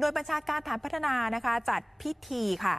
โดยบัญชาการฐานพัฒนานะคะ จัดพิธีค่ะ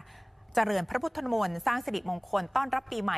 เจริญพระพุทธมนต์สร้างสิริมงคลต้อนรับปีใหม่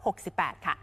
2568 ค่ะ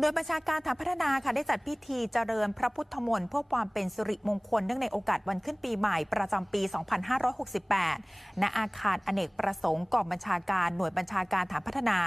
โดยบัญชาการฐานพัฒนาค่ะได้จัดพิธีเจริญพระพุทธมนต์เพื่อความเป็นสิริมงคลเนื่องในโอกาสวันขึ้นปีใหม่ประจำปี 2568 ณ อาคารอเนกประสงค์กองบัญชาการหน่วยบัญชาการฐานพัฒนา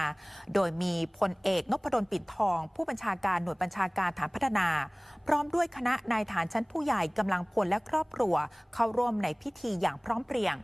โดยมีพลเอกนพดลปิ่นทอง ผู้บัญชาการหน่วยบัญชาการฐานพัฒนา พร้อมด้วยคณะนายฐานชั้นผู้ใหญ่กำลังพลและครอบครัว เข้าร่วมในพิธีอย่างพร้อมเพรียง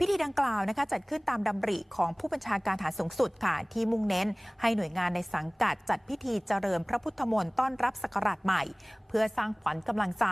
พิธีดังกล่าวนะคะจัดขึ้นตามดำริของผู้บัญชาการฐานสูงสุดค่ะที่มุ่งเน้น ให้หน่วยงานในสังกัดจัดพิธีเจริญพระพุทธมนต์ต้อนรับศักราชใหม่ เพื่อสร้างขวัญกำลังใจ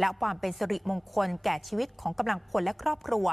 และความเป็นสิริมงคลแก่ชีวิตของกำลังพลและครอบครัว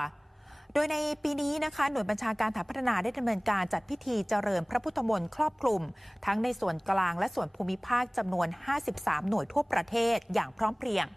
โดยในปีนี้นะคะหน่วยบัญชาการฐานพัฒนาได้ดำเนินการจัดพิธีเจริญพระพุทธมนต์ครอบคลุม ทั้งในส่วนกลางและส่วนภูมิภาคจำนวน 53 หน่วยทั่วประเทศอย่างพร้อมเพรียง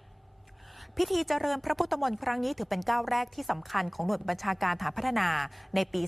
พิธีเจริญพระพุทธมนต์ครั้งนี้ถือเป็นก้าวแรกที่สำคัญของหน่วยบัญชาการฐานพัฒนาในปี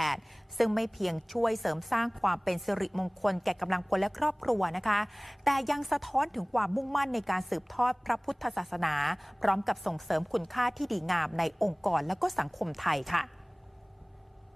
2568 ซึ่งไม่เพียงช่วยเสริมสร้างความเป็นสิริมงคลแก่กำลังพลและครอบครัวนะคะ แต่ยังสะท้อนถึงความมุ่งมั่นในการสืบทอดพระพุทธศาสนา พร้อมกับส่งเสริมคุณค่าที่ดีงามในองค์กรและก็สังคมไทยค่ะ